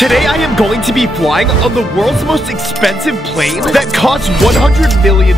Today I am going to be flying on the world's most expensive plane that costs $100 million.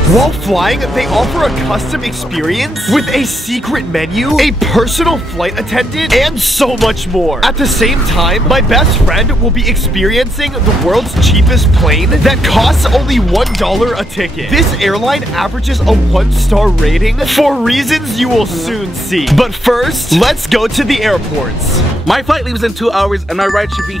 While flying, they offer a custom experience with a secret menu, a personal flight attendant, and so much more. At the same time, my best friend will be experiencing the world's cheapest plane that costs only $1 a ticket. This airline averages a one-star rating for reasons you will soon see. But first, let's go to the airports. My flight leaves in two hours and my ride should be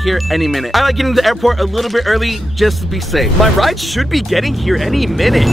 here any minute. I like getting to the airport a little bit early just to be safe. My ride should be getting here any minute.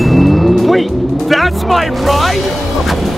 Wait, that's my ride?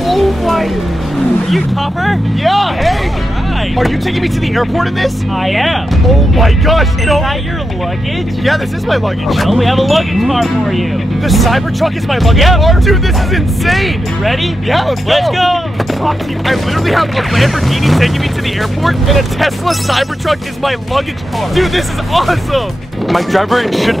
Oh my... Are you Topper? Yeah, hey! Alright. Are you taking me to the airport in this? I am. Oh my gosh, Is no. that your luggage? Yeah, this is my luggage. Well, we have a luggage car for you. The Cybertruck is my luggage Yep. car? Dude, this is insane! Ready? Yeah, let's go. Let's go. Top team, I literally have a Lamborghini taking me to the airport, and a Tesla Cybertruck is my luggage car. Dude, this is awesome! My driver should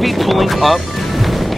be pulling up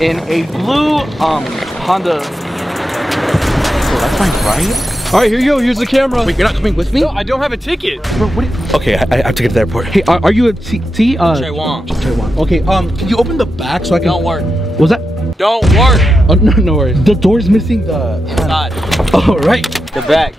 in a blue um Honda. Oh, that's my ride? All right, here you go. Here's the camera. Wait, you're not coming with me? No, I don't have a ticket. Bro, what you- Okay, I, I have to get to the airport. Hey, are, are you a T? T uh, Taiwan. Taiwan. Okay. Um, can you open the back so I can? Don't work. Was that? Don't work. Oh no, no worries. The door's missing the. Inside. Oh right. The back.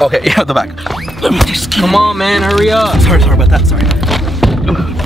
Okay, yeah, the back. Let me just. Come on, man. Hurry up. Sorry, sorry about that. Sorry.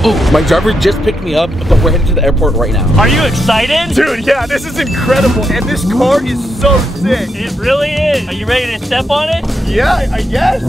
Oh, oh, my driver just picked me up, but we're heading to the airport right now. Are you excited? Dude, yeah, this is incredible, and this car is so sick. It really is. Are you ready to step on it? Yeah, I- I guess.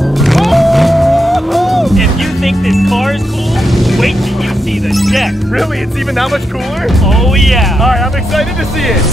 If you think this car is cool, wait till you see the jet. Really, it's even that much cooler? Oh yeah. All right, I'm excited to see it.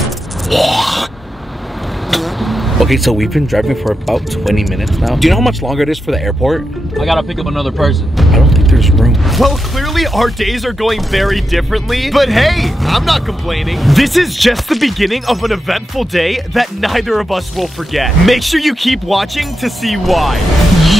Okay, so we've been driving for about 20 minutes now. Do you know how much longer it is for the airport? I gotta pick up another person. I don't think there's room. Well, clearly our days are going very differently, but hey, I'm not complaining. This is just the beginning of an eventful day that neither of us will forget. Make sure you keep watching to see why.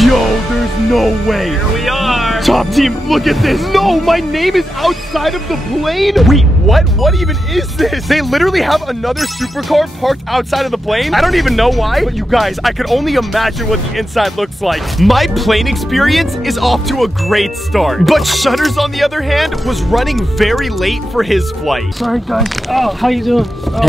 Yo, there's no way. Here we are. Top team, look at this. No, my name is outside of the plane. Wait, what? What even is this? They literally have another supercar parked outside of the plane. I don't even know why, but you guys, I could only imagine what the inside looks like. My plane experience is off to a great start. But Shutters, on the other hand, was running very late for his flight. Sorry guys. Oh, how you doing? Oh.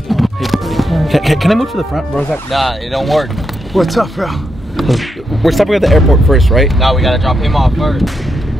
Can, can, can I move to the front, bro? Is that- Nah, it don't work. What's up, bro? We're stopping at the airport first, right? Now we gotta drop him off first.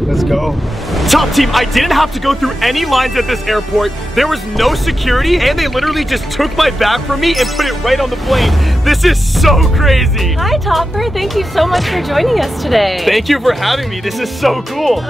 Let's go. Top team, I didn't have to go through any lines at this airport. There was no security, and they literally just took my bag from me and put it right on the plane. This is so crazy. Hi, Topper. Thank you so much for joining us today. Thank you for having me. This is so cool.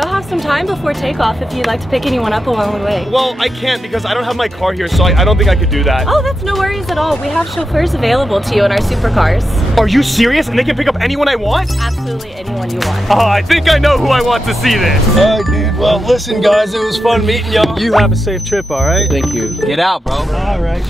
Of course. Still have some time before takeoff if you'd like to pick anyone up along the way. Well, I can't because I don't have my car here, so I, I don't think I could do that. Oh, that's no worries at all. We have chauffeurs available to you in our supercars. Are you serious? And they can pick up anyone I want? Absolutely anyone you want. Oh, I think I know who I want to see this. All right, dude. Well, listen, guys. It was fun meeting y'all. You have a safe trip, all right? Thank you. Get out, bro. All right.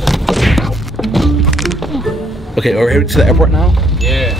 Okay, we're headed to the airport now. Yeah.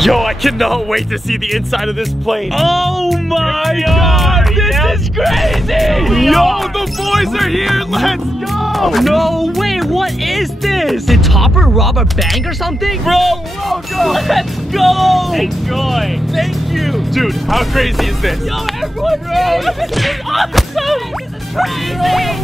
Yo, I cannot wait to see the inside of this plane. Oh my god. This is crazy. Yo, the boys are here. Let's go. No way. What is this? Did Topper rob a bank or something? Bro, welcome. Let's go. Enjoy. Thank you. Dude, how crazy is this? Yo, everyone. Bro, this is awesome. This is crazy. Let's.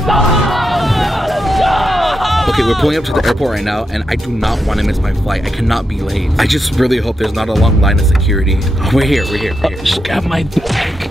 Okay, we're pulling up to the airport right now, and I do not want to miss my flight. I cannot be late. I just really hope there's not a long line of security. Oh, we're here, we're here, we're here. Oh, just got my bag.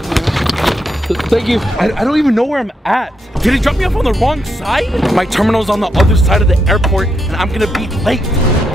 Thank you. I, I don't even know where I'm at. Did he drop me off on the wrong side? My terminal's on the other side of the airport, and I'm gonna be late.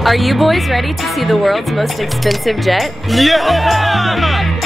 Are you boys ready to see the world's most expensive jet? Yeah.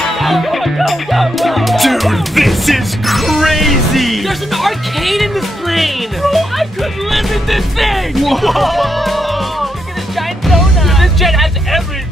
Dude, this is crazy. There's an arcade in this plane. Bro, I could live in this thing. Whoa.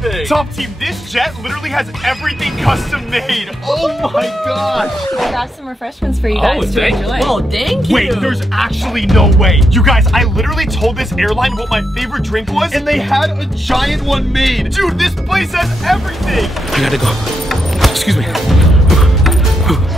Everything. Top team, this jet literally has everything custom made. Oh my gosh. I got some refreshments for you oh, guys to enjoy. Oh, thank you. Wait, there's actually no way. You guys, I literally told this airline what my favorite drink was, and they had a giant one made. Dude, this place has everything. I gotta go. Excuse me.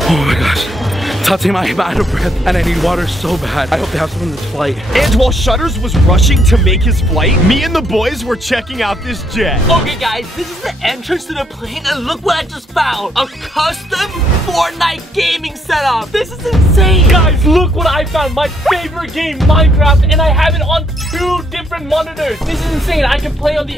Oh my gosh. Top team, I'm out of breath and I need water so bad. I hope they have some on this flight. And while Shutters was rushing to make his flight, me and the boys were checking out this jet. Okay, guys, this is the entrance to the plane, and look what I just found. A custom Fortnite gaming setup. This is insane. Guys, look what I found. My favorite game, Minecraft, and I have it on two different monitors. This is insane. I can play on the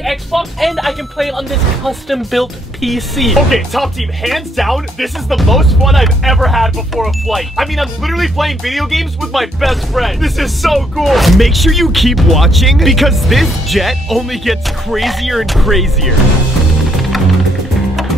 Xbox, and I can play on this custom-built PC. Okay, top team, hands down, this is the most fun I've ever had before a flight. I mean, I'm literally playing video games with my best friend. This is so cool. Make sure you keep watching because this jet only gets crazier and crazier.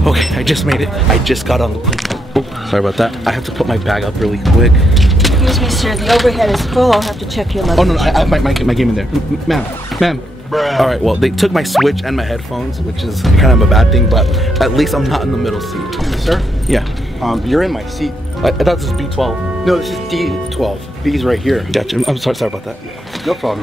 Okay, I just made it. I just got on the plane. Oh, sorry about that. I have to put my bag up really quick. Excuse me, sir. The overhead is full. I'll have to check your luggage. Oh no, no I I have my, my, my game in there. M- m- Ma'am, ma'am. All right, well, they took my Switch and my headphones, which is kind of a bad thing, but at least I'm not in the middle seat. Sir, Yeah, um, you're in my seat. I, I thought this was B12. No, this is D12. B's right here. Gotcha. I'm- I'm sorry, sorry about that. No problem,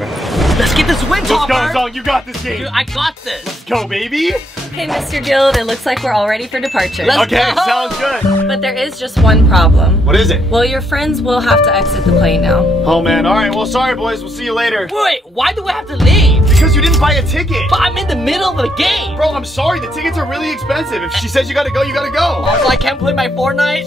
man. Let's get this win, Let's go, Topper. Zhong, you got this game. Dude, I got this. Let's go, baby. Okay, Mr. Guild, it looks like we're all ready for departure. Let's Okay, go. sounds good. But there is just one problem. What is it? Well, your friends will have to exit the plane now. Oh man, all right. Well, sorry, boys. We'll see you later. Wait, why do we have to leave? Because you didn't buy a ticket. But I'm in the middle of the game. Bro, I'm sorry. The tickets are really expensive. If she says you gotta go, you gotta go. Also, I can't play my Fortnite.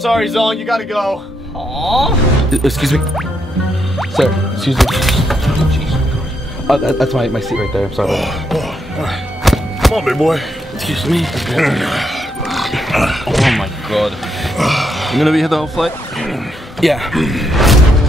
Sorry, Zhong. You gotta go. Aww. Excuse me. Sir, excuse me. Oh, that, that's my, my seat right there. I'm sorry about that. Come on, big boy. Excuse me. Oh my god. You gonna be here the whole flight? Yeah.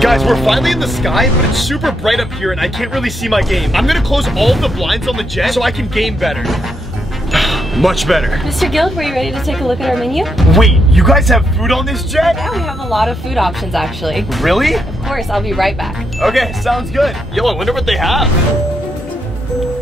Guys, we're finally in the sky, but it's super bright up here and I can't really see my game. I'm gonna close all the blinds on the jet so I can game better. Much better. Mr. Guild, were you ready to take a look at our menu? Wait, you guys have food on this jet? Yeah, we have a lot of food options actually. Really? Of course, I'll be right back. Okay, sounds good. Yo, I wonder what they have.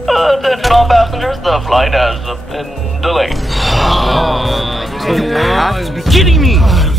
Attention all passengers, the flight has been delayed. You have to be kidding me!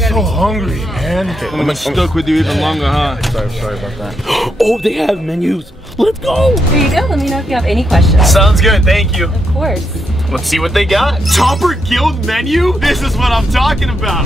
So hungry, man. I'm been stuck with you even longer, huh? Sorry, sorry about that. Oh, they have menus. Let's go. Here you go. Let me know if you have any questions. Sounds good, thank you. Of course. Let's see what they got. Topper Guild menu? This is what I'm talking about.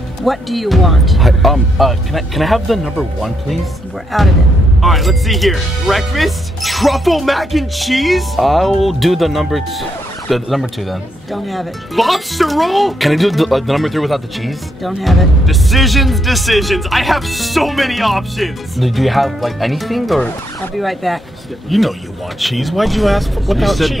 What do you want? Hi, um, uh, can I can I have the number one, please? We're out of it. All right, let's see here. Breakfast, truffle mac and cheese, I'll do the number two. The number two then. Don't have it. lobster roll. Can I do the, uh, the number three without the cheese? Don't have it. Decisions, decisions. I have so many options. Do do you have like anything or? I'll be right back. You know you want cheese. Why'd you ask for You without said cheese?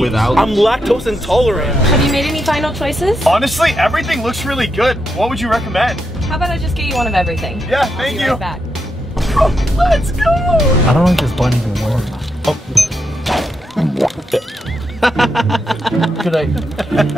without. I'm lactose intolerant. Have you made any final choices? Honestly, everything looks really good. What would you recommend? How about I just get you one of everything? Yeah, I'll thank be you. right back. Let's go. I don't like this bun even more. Oh. Could I?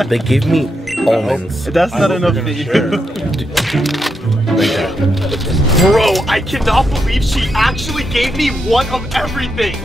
They give me almonds. That's not enough for you. Bro, I cannot believe she actually gave me one of everything.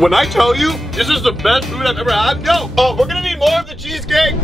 When I tell you this is the best food I've ever had, yo, oh, we're gonna need more of the cheesecake.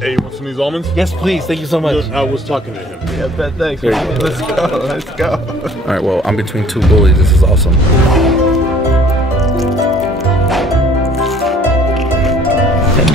Hey, you want some of these almonds? Yes, please. Thank you so much. I was talking to him. Yeah, bet, thanks. Here you go. Let's go, let's go. All right. Well, I'm between two bullies. This is awesome.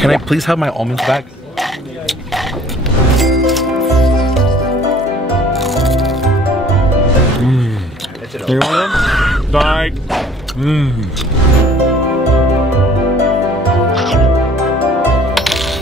Can I please have my almonds back? Mm. You want them? Like, mm.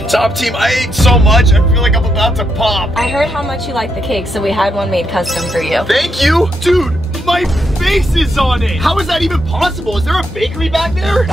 Top team, I ate so much, I feel like I'm about to pop. I heard how much you like the cake, so we had one made custom for you. Thank you, dude. My face is on it. How is that even possible? Is there a bakery back there?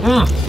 Mm.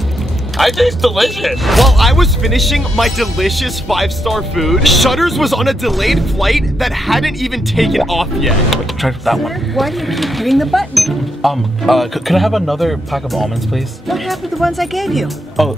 I taste delicious. While I was finishing my delicious five-star food, Shutters was on a delayed flight that hadn't even taken off yet. Try that one. Why do you keep hitting the button? Um. Uh. c- Could I have another pack of almonds, please? What happened to the ones I gave you? Oh.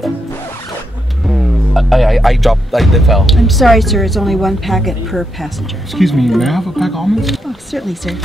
I I, I dropped. I they fell. I'm sorry, sir. It's only one packet per passenger. excuse me, may I have a pack of almonds? Oh, certainly, sir.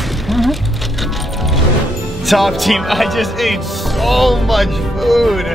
Top team, I just ate so much food.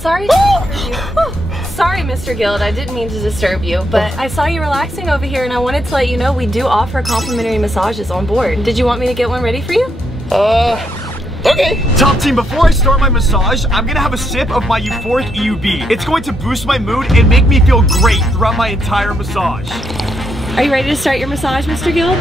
Sorry to oh! disturb you. Sorry, Mr. Guild. I didn't mean to disturb you, but oh. I saw you relaxing over here, and I wanted to let you know we do offer complimentary massages on board. Did you want me to get one ready for you? Uh, okay. Top team, before I start my massage, I'm gonna have a sip of my euphoric EUB. It's going to boost my mood and make me feel great throughout my entire massage. Are you ready to start your massage, Mr. Guild?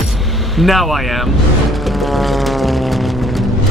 Now I am.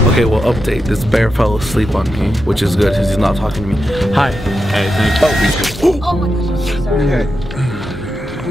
Okay, well, update. This bear fell asleep on me, which is good because he's not talking to me. Hi. Hey, thank you. Oh, oh my gosh, I'm so sorry.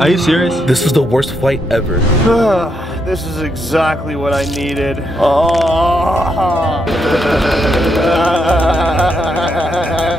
Are you serious? This is the worst flight ever. this is exactly what I needed. Oh.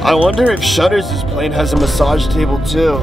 I wonder if Shutters' plane has a massage table too.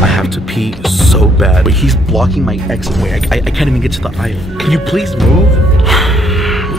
I have to pee so bad, but he's blocking my exit way. I, I, I can't even get to the aisle. Can you please move?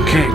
okay.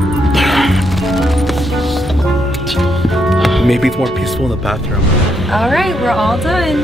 Maybe it's more peaceful in the bathroom. All right, we're all done.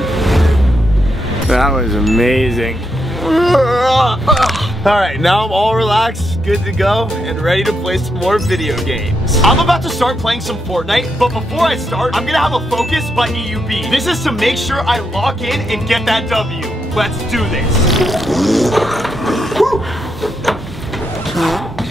That was amazing. All right, now I'm all relaxed, good to go, and ready to play some more video games. I'm about to start playing some Fortnite, but before I start, I'm gonna have a focus by EUB. This is to make sure I lock in and get that W. Let's do this.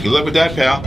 Good luck with that, pal.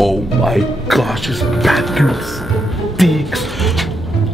Oh my gosh, this bathroom stinks.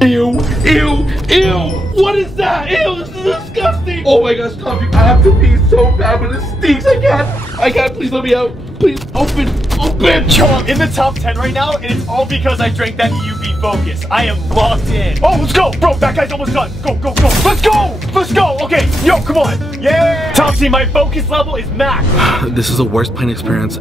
Ew, ew, ew. What is that? Ew, this is disgusting. Oh my gosh, Tommy, I have to pee so bad, but it stinks. I can't. I can't. Please let me out. Please, open, open. Yo, I'm in the top 10 right now, and it's all because I drank that EUB focus. I am locked in. Oh, let's go. Bro, that guy's almost done. Go, go, go. Let's go. Let's go. Okay, yo, come on. Yeah. Top team, my focus level is max. This is the worst plane experience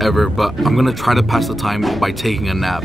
ever, but I'm gonna try to pass the time by taking a nap.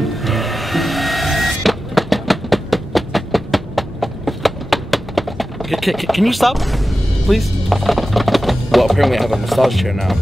Can, can, can you stop, please? Well, apparently I have a massage chair now.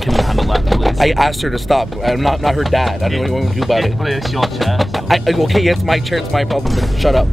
Can you handle that, please? I asked her to stop. I'm not not her dad. I don't know what want to do about it. But it's your chair. I, I- okay, yeah, it's my chair. It's my problem. Then shut up.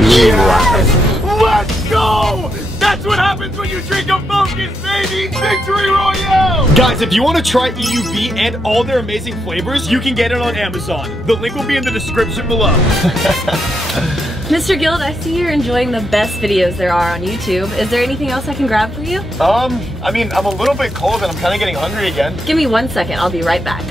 Yes! Let's go! That's what happens when you drink a focus, baby! Victory Royale! Guys, if you want to try EUB and all their amazing flavors, you can get it on Amazon. The link will be in the description below. Mr. Guild, I see you're enjoying the best videos there are on YouTube. Is there anything else I can grab for you? Um, I mean, I'm a little bit cold and I'm kind of getting hungry again. Give me one second, I'll be right back.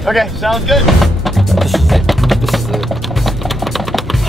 Okay, sounds good. This is it. This is it.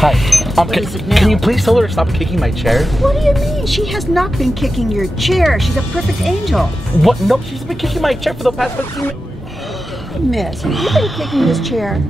Hi. Um, can, is it now? can you please tell her to stop kicking my chair? What do you mean? She has not been kicking your chair. She's a perfect angel. What? No, she's been kicking my chair for the past 15 minutes. Miss, you've you been kicking this chair?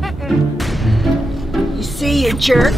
You see, you jerk.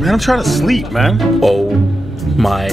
Man, I'm trying to sleep, man. Oh my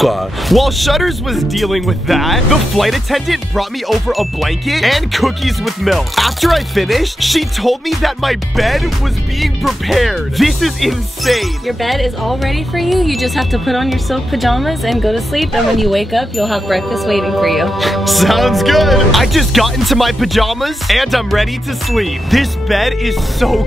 gosh. While Shutters was dealing with that, the flight attendant brought me over a blanket and cookies with milk. After I finished, she told me that my bed was being prepared. This is insane. Your bed is all ready for you. You just have to put on your silk pajamas and go to sleep. And when you wake up, you'll have breakfast waiting for you. Sounds good. I just got into my pajamas and I'm ready to sleep. This bed is so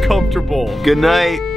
comfortable. Good night.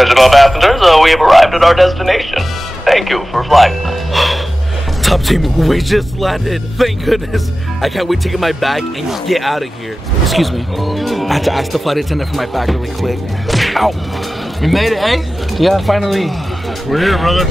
Attention all passengers, uh, we have arrived at our destination. Thank you for flying. Top team, we just landed. Thank goodness. I can't wait to get my bag and get out of here. Excuse me. I had to ask the flight attendant for my bag really quick. Ow. You made it, eh? Yeah, finally. We're here, brother.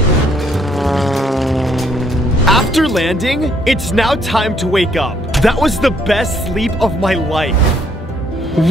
After landing, it's now time to wake up. That was the best sleep of my life.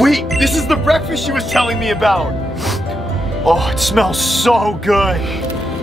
Wait, this is the breakfast she was telling me about. Oh, it smells so good.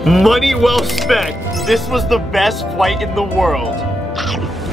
Money well spent. This was the best flight in the world.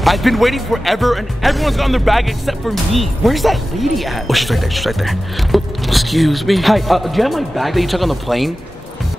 I've been waiting forever and everyone's got their bag except for me. Where's that lady at? Oh, she's right there. She's right there. Oh, excuse me. Hi, uh, do you have my bag that you took on the plane?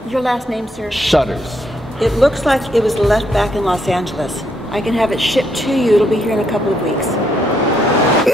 Your last name, sir? Shutters. It looks like it was left back in Los Angeles. I can have it shipped to you. It'll be here in a couple of weeks.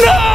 No!